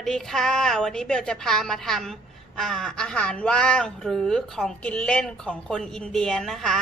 สวัสดีค่ะ วันนี้เบลจะพามาทำอาอาหารว่างหรือของกินเล่นของคนอินเดียนะคะ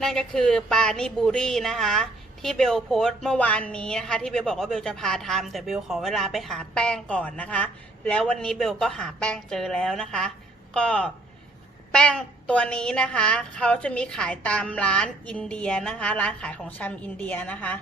นั่นก็คือปานิบูรี่นะคะ ที่เบลโพสต์เมื่อวานนี้นะคะ ที่เบลบอกว่าเบลจะพาทำแต่เบลขอเวลาไปหาแป้งก่อนนะคะ แล้ววันนี้เบลก็หาแป้งเจอแล้วนะคะ ก็แป้งตัวนี้นะคะเขาจะมีขายตามร้านอินเดียนะคะ ร้านขายของชำอินเดียนะคะ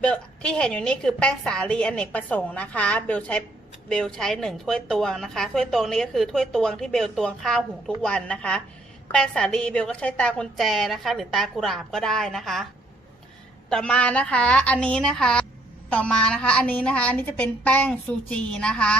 เบลที่เห็นอยู่นี่คือแป้งสาลีอเนกประสงค์นะคะ เบลใช้ เบลใช้หนึ่งถ้วยตวงนะคะ ถ้วยตวงนี้ก็คือถ้วยตวงที่เบลตวงข้าวหุงทุกวันนะคะ แป้งสาลีเบลก็ใช้ตากุญแจนะคะ หรือตากุหลาบก็ได้นะคะ ต่อมานะคะ อันนี้นะคะ ต่อมานะคะ อันนี้นะคะ อันนี้จะเป็นแป้งซูจีนะคะ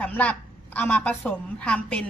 สำหรับเอามาผสมทำเป็น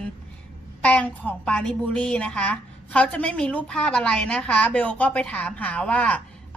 แป้งของปานิบุรีนะคะเขาจะไม่มีรูปภาพอะไรนะคะ เบลก็ไปถามหาว่า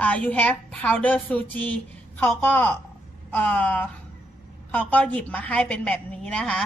uh, you have powder suji เขาก็เอ่อ เขาก็หยิบมาให้เป็นแบบนี้นะคะ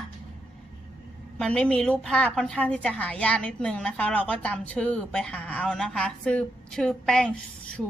มันไม่มีรูปภาพค่อนข้างที่จะหายากนิดนึงนะคะ เราก็จำชื่อไปหาเอานะคะ ชื่อชื่อแป้งชู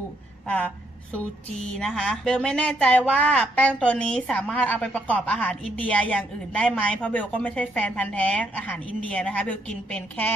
อ่าซูจีนะคะเบลไม่แน่ใจว่าแป้งตัวนี้สามารถเอาไปประกอบอาหารอินเดียอย่างอื่นได้ไหมเพราะเบลก็ไม่ใช่แฟนพันธ์แท้อาหารอินเดียนะคะเบลกินเป็นแค่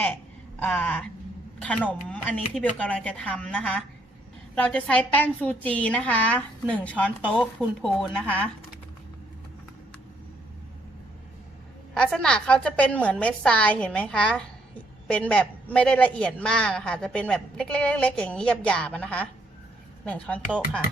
ขนมอันนี้ที่เบลกำลังจะทำนะคะ เราจะใช้แป้งซูจีนะคะหนึ่งช้อนโต๊ะพูนๆนะคะ ลักษณะเขาจะเป็นเหมือนเม็ดทรายเห็นไหมคะ เป็นแบบไม่ได้ละเอียดมากะค่ะ จะเป็นแบบเล็กๆๆอย่างนี้หยาบๆนะคะหนึ่งช้อนโต๊ะค่ะ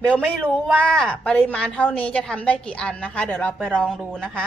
เบลไม่รู้ว่าปริมาณเท่านี้จะทำได้กี่อันนะคะ เดี๋ยวเราไปลองดูนะคะ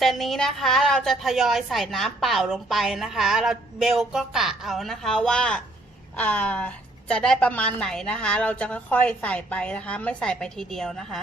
จากนี้นะคะเราจะทยอยใส่น้ำเปล่าลงไปนะคะ เราเบลก็กะเอานะคะว่าาจะได้ประมาณไหนนะคะ เราจะค่อยๆใส่ไปนะคะ ไม่ใส่ไปทีเดียวนะคะ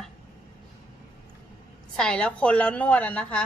ใส่แล้วคนแล้วนวดนะคะ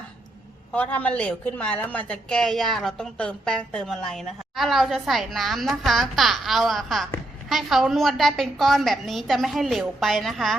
ราะถ้ามันเหลวขึ้นมาแล้วมันจะแก้ยากเราต้องเติมแป้งเติมอะไรนะคะ ถ้าเราจะใส่น้ำนะคะกะเอาอะค่ะ ให้เขานวดได้เป็นก้อนแบบนี้จะไม่ให้เหลวไปนะคะ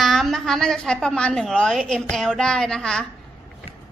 น้ำนะคะ น่าจะใช้ประมาณ 100 ml ได้นะคะ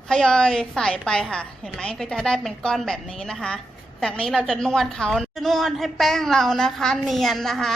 ทยอยใส่ไปค่ะ เห็นไหมก็จะได้เป็นก้อนแบบนี้นะคะ จากนี้เราจะนวดเขานวดให้แป้งเรานะคะ เนียนนะคะ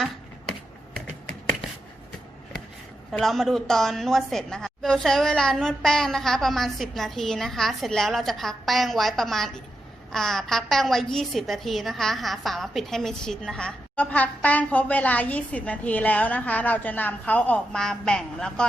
ดี๋ยวเรามาดูตอนนวดเสร็จนะคะเบลใช้เวลานวดแป้งนะคะ ประมาณ 10 นาทีนะคะ เสร็จแล้วเราจะพักแป้งไว้ประมาณพักแป้งไว้ 20 นาทีนะคะ หาฝามาปิดให้มิดชิดนะคะ ก็พักแป้งครบเวลา 20 นาทีแล้วนะคะ เราจะนำเขาออกมาแบ่งแล้วก็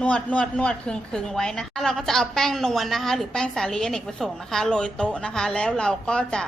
นวดนวดนวดคึงคึงไว้นะคะ เราก็จะเอาแป้งนวลนะคะ หรือแป้งสาลีอเนกประสงค์นะคะโรยโต๊ะนะคะ แล้วเราก็จะ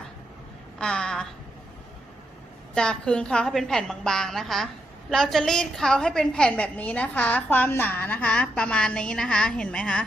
จะคึงเขาให้เป็นแผ่นบางๆนะคะ เราจะรีดเขาให้เป็นแผ่นแบบนี้นะคะ ความหนานะคะ ประมาณนี้นะคะ เห็นไหมคะ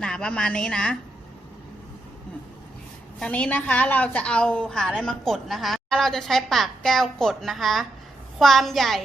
หนาประมาณนี้นะอืมจากนี้นะคะเราจะเอาหาอะไรมากดนะคะ เราจะใช้ปากแก้วกดนะคะ ความใหญ่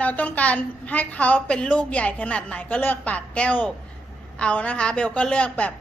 เราต้องการให้เขาเป็นลูกใหญ่ขนาดไหนก็เลือกปากแก้วเอานะคะ เบลก็เลือกแบบ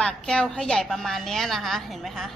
ปากแก้วให้ใหญ่ประมาณนี้นะคะ เห็นไหมคะ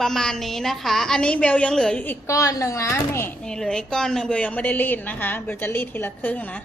ประมาณนี้นะคะ อันนี้เบลยังเหลืออยู่อีกก้อนหนึ่งนะนี่นี่เหลืออีกก้อนหนึ่งเบลยังไม่ได้รีดนะคะเบลจะรีดทีละครึ่งนะ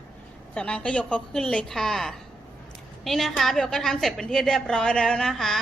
จากนั้นก็ยกเขาขึ้นเลยค่ะ นี่นะคะเบลก็ทำเสร็จเป็นที่เรียบร้อยแล้วนะคะ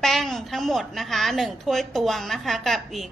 แป้งทั้งหมดนะคะหนึ่งถ้วยตวงนะคะ กับอีก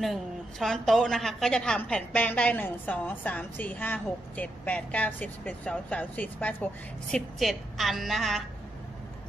หนึ่งช้อนโต๊ะนะคะ ก็จะทำแผ่นแป้งได้หนึ่งสองสามสี่ห้าหกเจ็ดแปดเก้าสิบสิบเอ็ดสองสามสี่สิบห้าสิบหกสิบเจ็ดอันนะคะ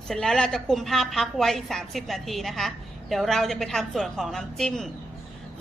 เสร็จแล้วเราจะคุมผ้าพักไว้อีก30นาทีนะคะ เดี๋ยวเราจะไปทำส่วนของน้ำจิ้ม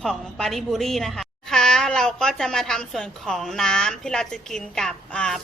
ของปาริบุรีนะคะนะคะเราก็จะมาทำส่วนของน้ำที่เราจะกินกับ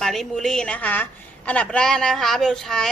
ปาริบุรีนะคะ อันดับแรกนะคะเบลใช้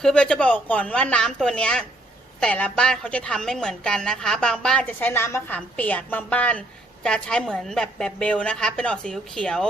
คือเบลจะบอกก่อนว่าน้ำตัวเนี้ยแต่ละบ้านเขาจะทำไม่เหมือนกันนะคะ บางบ้านจะใช้น้ำมะขามเปียก บางบ้านจะใช้เหมือนแบบแบบเบลนะคะ เป็นออกสีเขียว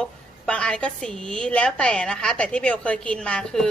บางอันก็สีแล้วแต่นะคะ แต่ที่เบลเคยกินมาคือ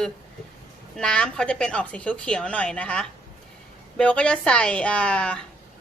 น้ำเขาจะเป็นออกสีเขียวๆหน่อยนะคะ เบลก็จะใส่อ่า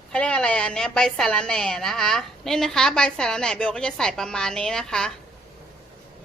เขาเรียกอะไรอันเนี้ยใบสาระแหน่นะคะนี่นะคะใบสาระแหน่เบลก็จะใส่ประมาณนี้นะคะ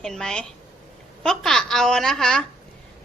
เห็นไหมก็กะเอานะคะ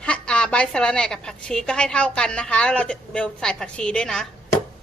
ให้อ่าใบสาระแหน่กับผักชีก็ให้เท่ากันนะคะแล้วเราจะเบลใส่ผักชีด้วยนะ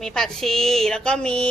มีผักชีแล้วก็มี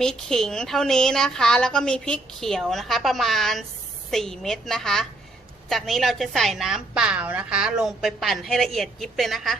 มีขิงเท่านี้นะคะ แล้วก็มีพริกเขียวนะคะ ประมาณ 4 เม็ดนะคะ จากนี้เราจะใส่น้ำเปล่านะคะ ลงไปปั่นให้ละเอียดยิบเลยนะคะ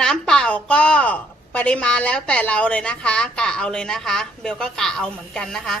น้ำเปล่าก็ปริมาณแล้วแต่เราเลยนะคะ กะเอาเลยนะคะ เบลก็กะเอาเหมือนกันนะคะ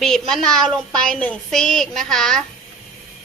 บีบมะนาวลงไปหนึ่งซีกนะคะ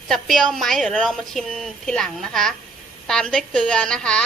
จะเปรี้ยวไหมเดี๋ยวเราลองมาชิมทีหลังนะคะ ตามด้วยเกลือนะคะ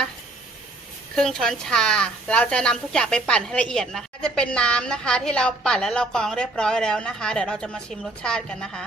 ครึ่งช้อนชา เราจะนำทุกอย่างไปปั่นให้ละเอียดนะคะ จะเป็นน้ำนะคะที่เราปั่นแล้วเรากรองเรียบร้อยแล้วนะคะ เดี๋ยวเราจะมาชิมรสชาติกันนะคะ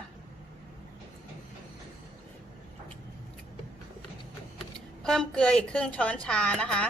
เพิ่มเกลืออีกครึ่งช้อนชานะคะ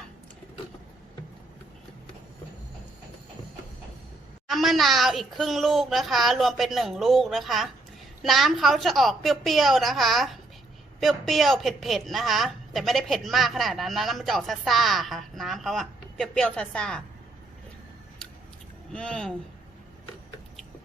น้ำมะนาวอีกครึ่งลูกนะคะ รวมเป็นหนึ่งลูกนะคะ น้ำเขาจะออกเปรี้ยวๆนะคะ เปรี้ยวๆเผ็ดๆนะคะ แต่ไม่ได้เผ็ดมากขนาดนั้นนะน้ำมันจะออกซ่าๆค่ะ น้ำเขาอะเปรี้ยวๆซ่าๆอืม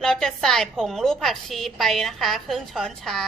เราจะใส่ผงลูกผักชีไปนะคะ ครึ่งช้อนชา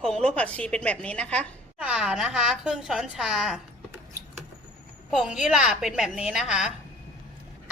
ผงลูกผักชีเป็นแบบนี้นะคะข่านะคะ ครึ่งช้อนชา ผงยี่หร่าเป็นแบบนี้นะคะ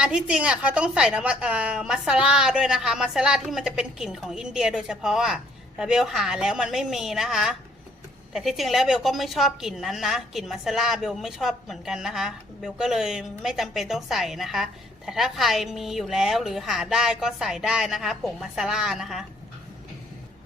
อันที่จริงอะเขาต้องใส่น้ำมันเอ่อมัสลาด้วยนะคะมัสลาที่มันจะเป็นกลิ่นของอินเดียโดยเฉพาะอะแต่เบลหาแล้วมันไม่มีนะคะ แต่ที่จริงแล้วเบลก็ไม่ชอบกลิ่นนั้นนะกลิ่นมัสลาเบลไม่ชอบเหมือนกันนะคะเบลก็เลยไม่จำเป็นต้องใส่นะคะ แต่ถ้าใครมีอยู่แล้วหรือหาได้ก็ใส่ได้นะคะผงมัสลานะคะ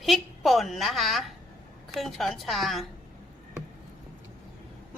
พริกป่นนะคะครึ่งช้อนชา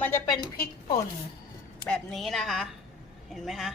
มันจะเป็นพริกป่นแบบนี้นะคะ เห็นไหมคะ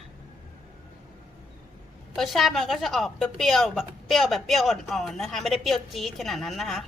รสชาติมันก็จะออกเปรี้ยวๆแบบเปรี้ยวแบบเปรี้ยวอ่อนๆนะคะ ไม่ได้เปรี้ยวจี๊ดขนาดนั้นนะคะ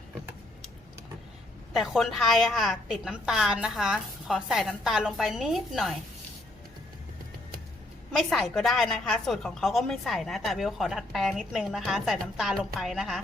แต่คนไทยอะค่ะ ติดน้ำตาลนะคะ ขอใส่น้ำตาลลงไปนิดหน่อย ไม่ใส่ก็ได้นะคะ สูตรของเขาก็ไม่ใส่นะ แต่เบลขอดัดแปลงนิดนึงนะคะ ใส่น้ำตาลลงไปนะคะ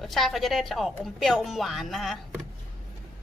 รสชาติเขาจะได้จะออกอมเปรี้ยวอมหวานนะคะ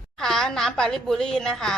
นะคะน้ำปาริบุรีนะคะ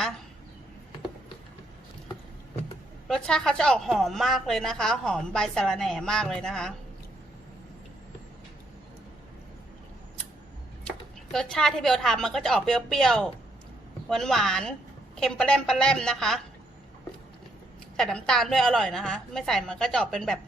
สชาติเขาจะออกหอมมากเลยนะคะ หอมใบสะระแหน่มากเลยนะคะรสชาติที่เบลทำมันก็จะออกเปรี้ยวๆ หวานๆ เค็มปลาแรมปลาแรมนะคะใส่น้ำตาลด้วยอร่อยนะคะ ไม่ใส่มันก็จะออกเป็นแบบ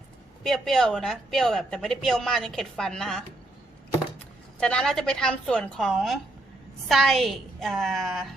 เปรี้ยวๆนะ เปรี้ยวแบบแต่ไม่ได้เปรี้ยวมากจนเข็ดฟันนะคะ จากนั้นเราจะไปทำส่วนของไส้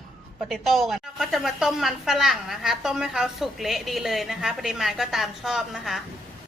โปเตโต้กันเราก็จะมาต้มมันฝรั่งนะคะ ต้มให้เขาสุกเละดีเลยนะคะ ปริมาณก็ตามชอบนะคะ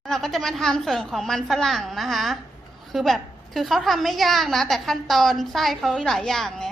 เราก็จะมาทำส่วนของมันฝรั่งนะคะ คือแบบคือเขาทำไม่ยากนะ แต่ขั้นตอนไส้เขาหลายอย่างไง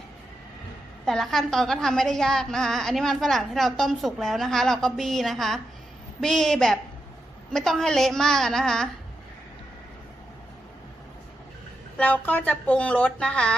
แต่ละขั้นตอนก็ทำไม่ได้ยากนะคะ อันนี้มันฝรั่งที่เราต้มสุกแล้วนะคะ เราก็บี้นะคะ บี้แบบไม่ต้องให้เละมากนะคะ เราก็จะปรุงรสนะคะ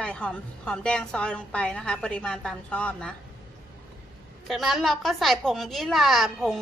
ใส่หอมหอมแดงซอยลงไปนะคะ ปริมาณตามชอบนะ จากนั้นเราก็ใส่ผงยี่หร่าผง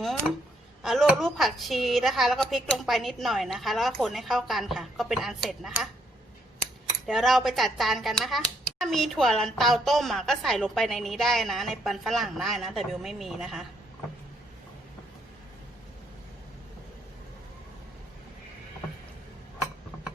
อ่าโรยลูกผักชีนะคะ แล้วก็พริกลงไปนิดหน่อยนะคะ แล้วก็คนให้เข้ากันค่ะ ก็เป็นอันเสร็จนะคะ เดี๋ยวเราไปจัดจานกันนะคะถ้ามีถั่วลันเตาต้มอะก็ใส่ลงไปในนี้ได้นะ ในปันฝรั่งได้นะ แต่เบลไม่มีนะคะ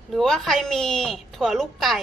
หรือว่าใครมีถั่วลูกไก่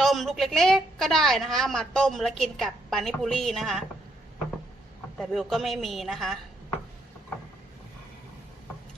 ต้มลูกเล็ก ๆ ก็ได้นะคะ มาต้มแล้วกินกับปานิปุรีนะคะ แต่บิวก็ไม่มีนะคะ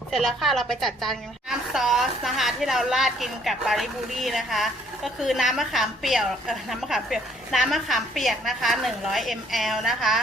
เสร็จแล้วค่ะเราไปจัดจานกันน้ำซอสนะคะที่เราราดกินกับปานิปุรีนะคะ ก็คือน้ำมะขามเปียกน้ำมะขามเปียกน้ำมะขามเปียกนะคะ 100 ml นะคะ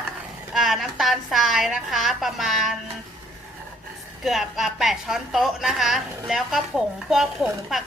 น้ำตาลทรายนะคะประมาณเกือบอ่าแปดช้อนโต๊ะนะคะ แล้วก็ผงพวกผงผัก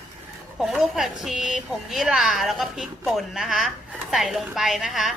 ผงลูกผักชีผงยี่หร่าแล้วก็พริกป่นนะคะ ใส่ลงไปนะคะ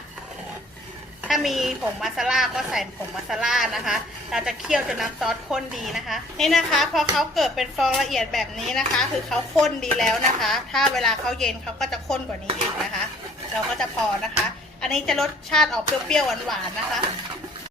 ถ้ามีผงมาซาล่าก็ใส่ผงมาซาล่านะคะ เราจะเคี่ยวจนน้ำซอสข้นดีนะคะ นี่นะคะพอเขาเกิดเป็นฟองละเอียดแบบนี้นะคะ คือเขาข้นดีแล้วนะคะ ถ้าเวลาเขาเย็นเขาก็จะข้นกว่านี้อีกนะคะ เราก็จะพอนะคะ อันนี้จะรสชาติออกเปรี้ยวๆหวานๆนะคะ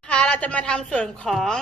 ค่ะเราจะมาทำส่วนของ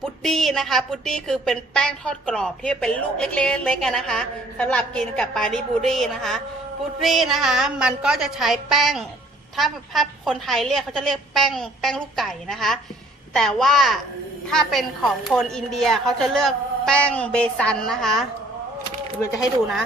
พุดดี้นะคะ พุดดี้คือเป็นแป้งทอดกรอบที่เป็นลูกเล็กๆๆนะคะสำหรับกินกับปาดิบูรี่นะคะพุดดี้นะคะ มันก็จะใช้แป้งถ้าถ้าคนไทยเรียกเขาจะเรียกแป้งแป้งลูกไก่นะคะ แต่ว่าถ้าเป็นของคนอินเดียเขาจะเลือกแป้งเบซันนะคะเดี๋ยวจะให้ดูนะ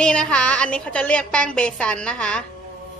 นี่นะคะ อันนี้เขาจะเรียกแป้งเบซันนะคะ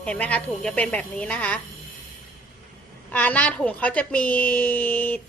เห็นไหมคะถุงจะเป็นแบบนี้นะคะ อ่าหน้าถุงเขาจะมี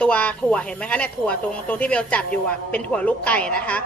ตัวถั่วเห็นไหมคะเนี่ยถั่วตรงตรงที่เบลจับอยู่อะเป็นถั่วลูกไก่นะคะ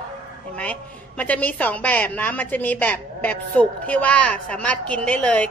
เห็นไหมมันจะมีสองแบบนะ มันจะมีแบบแบบสุกที่ว่าสามารถกินได้เลย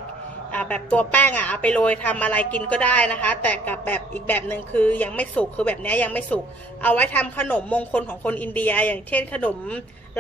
อ่าแบบตัวแป้งอะเอาไปโรยทำอะไรกินก็ได้นะคะ แต่กับแบบอีกแบบหนึ่งคือยังไม่สุกคือแบบนี้ยังไม่สุก เอาไว้ทำขนมมงคลของคนอินเดีย อย่างเช่นขนม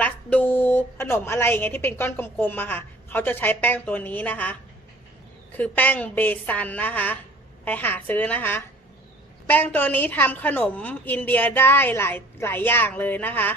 ลัสดูขนมอะไรอย่างเงี้ยที่เป็นก้อนกลมๆอะค่ะเขาจะใช้แป้งตัวนี้นะคะ คือแป้งเบซันนะคะ ไปหาซื้อนะคะ แป้งตัวนี้ทำขนมอินเดียได้หลายหลายอย่างเลยนะคะ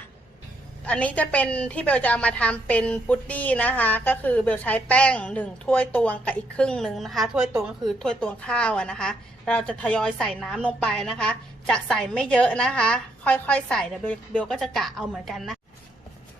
อันนี้จะเป็นที่เบลจะเอามาทำเป็นพุดดี้นะคะ ก็คือเบลใช้แป้งหนึ่งถ้วยตวงกับอีกครึ่งหนึ่งนะคะ ถ้วยตวงก็คือถ้วยตวงข้าวนะคะ เราจะทยอยใส่น้ำลงไปนะคะ จะใส่ไม่เยอะนะคะ ค่อยๆใส่เดี๋ยวเบลเบลก็จะกะเอาเหมือนกันนะ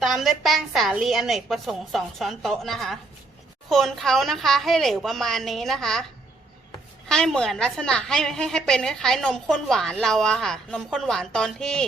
ตามด้วยแป้งสาลีอเนกประสงค์สองช้อนโต๊ะนะคะ คนเขานะคะให้เหลวประมาณนี้นะคะ ให้เหมือนลักษณะให้ให้ให้เป็นคล้ายๆนมข้นหวานเราอะค่ะ นมข้นหวานตอนที่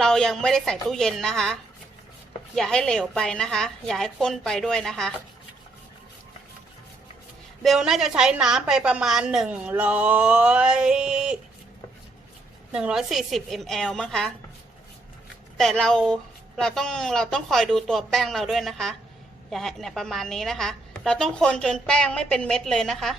เรายังไม่ได้ใส่ตู้เย็นนะคะ อย่าให้เหลวไปนะคะ อย่าให้ข้นไปด้วยนะคะเบลน่าจะใช้น้ำไปประมาณหนึ่งร้อยหนึ่งร้อยสี่สิบมลมั้งคะ แต่เราเราต้องเราต้องคอยดูตัวแป้งเราด้วยนะคะ อย่าให้เนี่ยประมาณนี้นะคะ เราต้องคนจนแป้งไม่เป็นเม็ดเลยนะคะ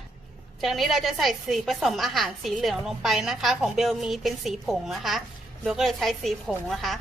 จากนี้เราจะใส่สีผสมอาหารสีเหลืองลงไปนะคะ ของเบลมีเป็นสีผงนะคะ เบลก็เลยใช้สีผงนะคะ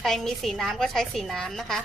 ใครมีสีน้ำก็ใช้สีน้ำนะคะ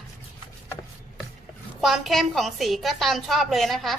ความเข้มของสีก็ตามชอบเลยนะคะ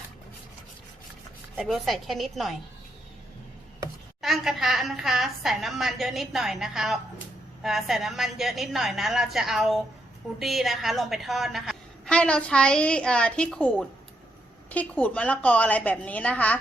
แต่เบลใส่แค่นิดหน่อย ตั้งกระทะนะคะ ใส่น้ำมันเยอะนิดหน่อยนะคะใส่น้ำมันเยอะนิดหน่อยนะ เราจะเอาบูดี้นะคะ ลงไปทอดนะคะ ให้เราใช้ที่ขูดที่ขูดมะละกออะไรแบบนี้นะคะ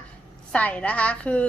ใส่นะคะ คือ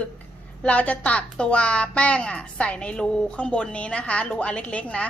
เราจะตักตัวแป้งอะ ใส่ในรูข้างบนนี้นะคะ รูอันเล็กๆนะ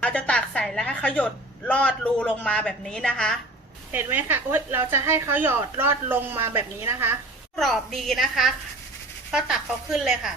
เราจะตักใส่แล้วให้เขาหยดลอดรูลงมาแบบนี้นะคะ เห็นไหมคะเราจะให้เขาหยอดลอดลงมาแบบนี้นะคะ กรอบดีนะคะ ก็ตักเขาขึ้นเลยค่ะ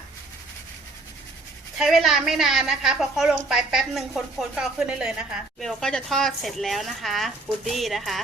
ใช้เวลาไม่นานนะคะ พอเขาลงไปแป๊บหนึ่งคนๆก็เอาขึ้นได้เลยนะคะเบลก็จะทอดเสร็จแล้วนะคะ บูดดี้นะคะ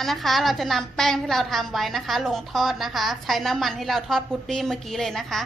นะคะ เราจะนำแป้งที่เราทำไว้นะคะ ลงทอดนะคะ ใช้น้ำมันที่เราทอดบูดดี้งเมื่อกี้เลยนะคะ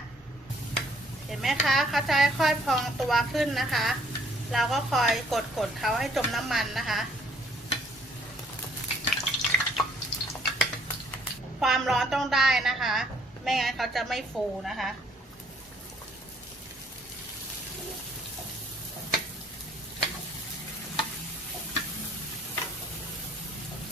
เห็นไหมคะเขาจะค่อยพองตัวขึ้นนะคะ เราก็คอยกดกดๆเขาให้จมน้ำมันนะคะ ความร้อนต้องได้นะคะ ไม่งั้นเขาจะไม่ฟูนะคะ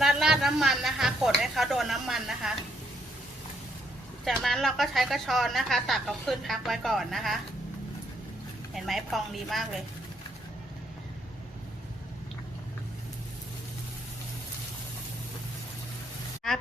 ราดราดน้ำมันนะคะ กดให้เขาโดนน้ำมันนะคะ จากนั้นเราก็ใช้กระชอนนะคะ ตักเขาขึ้นพักไว้ก่อนนะคะ เห็นไหมพองดีมากเลย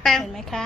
แป้งเห็นไหมคะ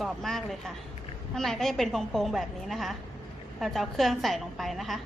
กรอบมากเลยค่ะ ข้างในก็จะเป็นโพงๆแบบนี้นะคะ เราจะเอาเครื่องใส่ลงไปนะคะ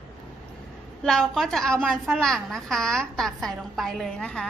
เราก็จะเอามันฝรั่งนะคะ ตักใส่ลงไปเลยนะคะ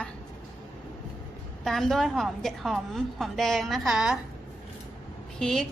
ตามด้วยหอมหอมหอมแดงนะคะพริก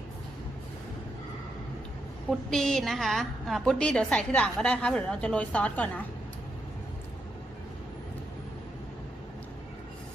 พุดดี้นะคะอ่าพุดดี้เดี๋ยวใส่ที่หลังก็ได้ครับเดี๋ยวเราจะโรยซอสก่อนนะ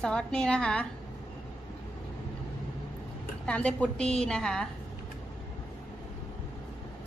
ซอสนี่นะคะ ตามด้วยพุดดี้นะคะ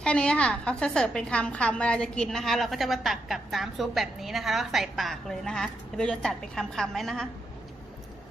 แค่นี้ค่ะเขาจะเสิร์ฟเป็นคำคำเวลาจะกินนะคะ เราก็จะมาตักกับน้ำซุปแบบนี้นะคะแล้วใส่ปากเลยนะคะเดี๋ยวเราจะจัดเป็นคำคำไหมนะคะ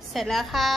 เสร็จแล้วค่ะ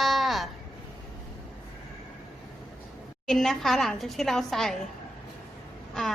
กินนะคะ หลังจากที่เราใส่ อ่า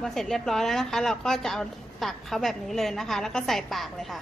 มาเสร็จเรียบร้อยแล้วนะคะ เราก็จะเอาตักเขาแบบนี้เลยนะคะ แล้วก็ใส่ปากเลยค่ะ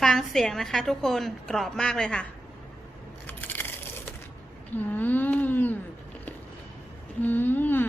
ฟังเสียงนะคะ ทุกคนกรอบมากเลยค่ะ อืม อืม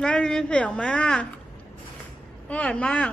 ได้ยินเสียงไหมอะอร่อยมาก